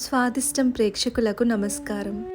స్వాదిష్టం ప్రేక్షకులకు నమస్కారం.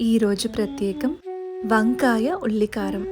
ఈరోజు ప్రత్యేకం వంకాయ ఉల్లికారం.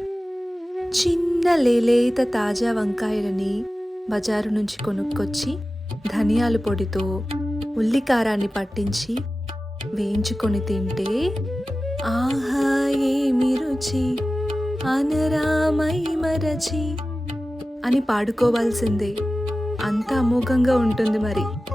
చిన్న లేలేత తాజా వంకాయలని బజారు నుంచి కొనుక్కొచ్చి ధనియాల పొడితో ఉల్లికారాన్ని పట్టించి వేయించుకొని తింటే ఆహా ఏమి రుచి? అనరామై మరచి అని పాడుకోవాల్సిందే. అంత అమోఘంగా ఉంటుంది మరి.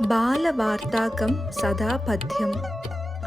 బాల వార్తాకం సదా పథ్యం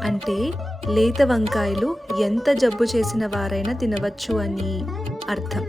అంటే లేత వంకాయలు ఎంత జబ్బు చేసిన వారైనా తినవచ్చు అని అర్థం.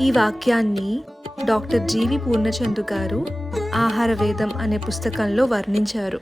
ఈ వాక్యాన్ని డాక్టర్ జీవి పూర్ణచందు గారు ఆహార వేదం అనే పుస్తకంలో వర్ణించారు.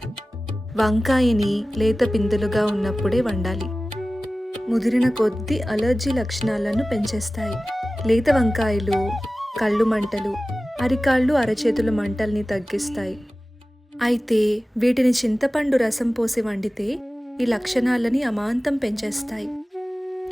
వంకాయని లేత పిందులుగా ఉన్నప్పుడే వండాలి. ముదిరిన కొద్దీ అలర్జీ లక్షణాలను పెంచేస్తాయి. లేత వంకాయలు కళ్ళు మంటలు అరికాళ్ళు అరచేతుల మంటల్ని తగ్గిస్తాయి. అయితే వీటిని చింతపండు రసం పోసి వండితే ఈ లక్షణాలని అమాంతం పెంచేస్తాయి.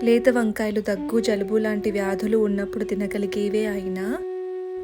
లేత వంకాయలు దగ్గు జలుబు లాంటి వ్యాధులు ఉన్నప్పుడు తినగలిగేవే అయినా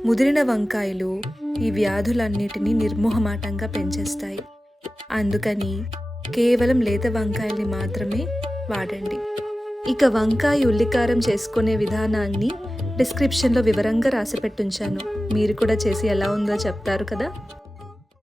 ముదిరిన వంకాయలు ఈ వ్యాధులన్నిటినీ నిర్మోహమాటంగా పెంచేస్తాయి. అందుకని కేవలం లేత వంకాయల్ని మాత్రమే వాడండి. ఇక వంకాయ ఉల్లికారం చేసుకునే విధానాన్ని డిస్క్రిప్షన్లో వివరంగా రాసిపెట్టుంచాను. మీరు కూడా చేసి ఎలా ఉందో చెప్తారు కదా?